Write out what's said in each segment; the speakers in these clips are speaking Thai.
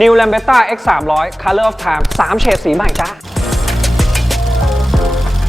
New Lambretta X 3 0 0 Color of Time 3 เฉดสีใหม่จ้า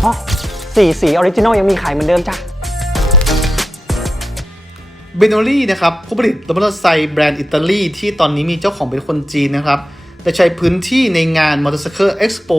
อ๋อสีสีออริจินอลยังมีขายเหมือนเดิมจ้าเบนโอลี่นะครับผู้ผลิตรถมอเตอร์ไซค์แบรนด์อิตาลีที่ตอนนี้มีเจ้าของเป็นคนจีนนะครับได้ใช้พื้นที่ในงาน Motorcycle Expo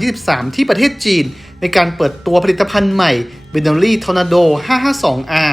2023 ที่ประเทศจีน ในการเปิดตัวผลิตภัณฑ์ใหม่ b e n o l i Tornado 552R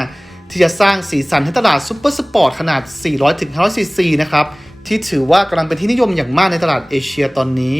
ที่จะสร้างสีสันให้ตลาดซุปเปอร์สปอร์ตขนาด 400-500ซีซีนะครับ ที่ถือว่ากำลังเป็นที่นิยมอย่างมากในตลาดเอเชียตอนนี้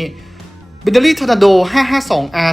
b e n t l e y Tornado 552R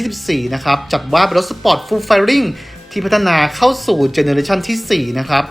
2024 นะครับ จัดว่าเป็นรถสปอร์ต Full Firing ที่พัฒนาเข้าสู่เจเนอเรชันที่ 4 นะครับ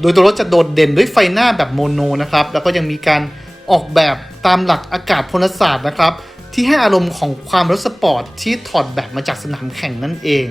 โดยตัวรถจะโดดเด่นด้วยไฟหน้าแบบโมโนนะครับ แล้วก็ยังมีการออกแบบตามหลักอากาศพลศาสตร์นะครับ ที่ให้อารมณ์ของความรถสปอร์ตที่ถอดแบบมาจากสนามแข่งนั่นเอง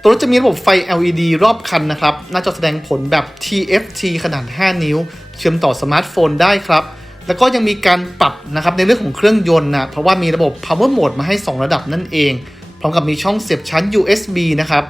ตัวรถจะมีระบบไฟ LED รอบคันนะครับ หน้าจอแสดงผลแบบ TFT ขนาด 5 นิ้ว เชื่อมต่อสมาร์ทโฟนได้ครับ แล้วก็ยังมีการปรับนะครับในเรื่องของเครื่องยนต์นะเพราะว่ามีระบบ Power Mode มาให้ 2 ระดับนั่นเอง พร้อมกับมีช่องเสียบชาร์จ USB นะครับ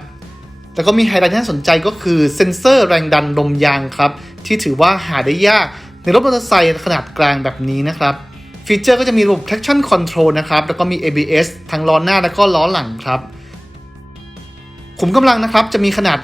แล้วก็มีไฮไลท์ที่น่าสนใจก็คือเซ็นเซอร์แรงดันลมยางครับที่ถือว่าหาได้ยากในรถมอเตอร์ไซค์ขนาดกลางแบบนี้นะครับฟีเจอร์ก็จะมีระบบ traction control นะครับ แล้วก็มี ABS ทั้งล้อหน้าแล้วก็ล้อหลังครับ ขุมกำลังนะครับ จะมีขนาด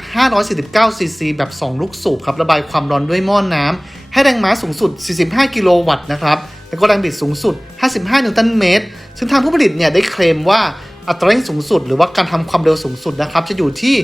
549ซีซีแบบ 2 ลูกสูบครับ ระบายความร้อนด้วยหม้อนน้ำ ให้แรงม้าสูงสุด 45 กิโลวัตต์นะครับ แล้วก็แรงบิดสูงสุด 55 นิวตันเมตร ซึ่งทางผู้ผลิตเนี่ยได้เคลมว่าอัตราเร่งสูงสุด หรือว่าการทำความเร็วสูงสุดนะครับ จะอยู่ที่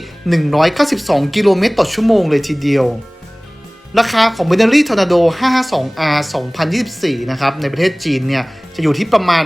192 กิโลเมตรต่อชั่วโมงเลยทีเดียว ราคาของ b e n e l l y Tornado 552R 2024 นะครับ ในประเทศจีนเนี่ย จะอยู่ที่ประมาณ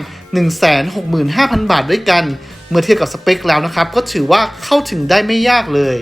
165,000 บาทด้วยกัน เมื่อเทียบกับสเปคแล้วนะครับ ก็ถือว่าเข้าถึงได้ไม่ยากเลย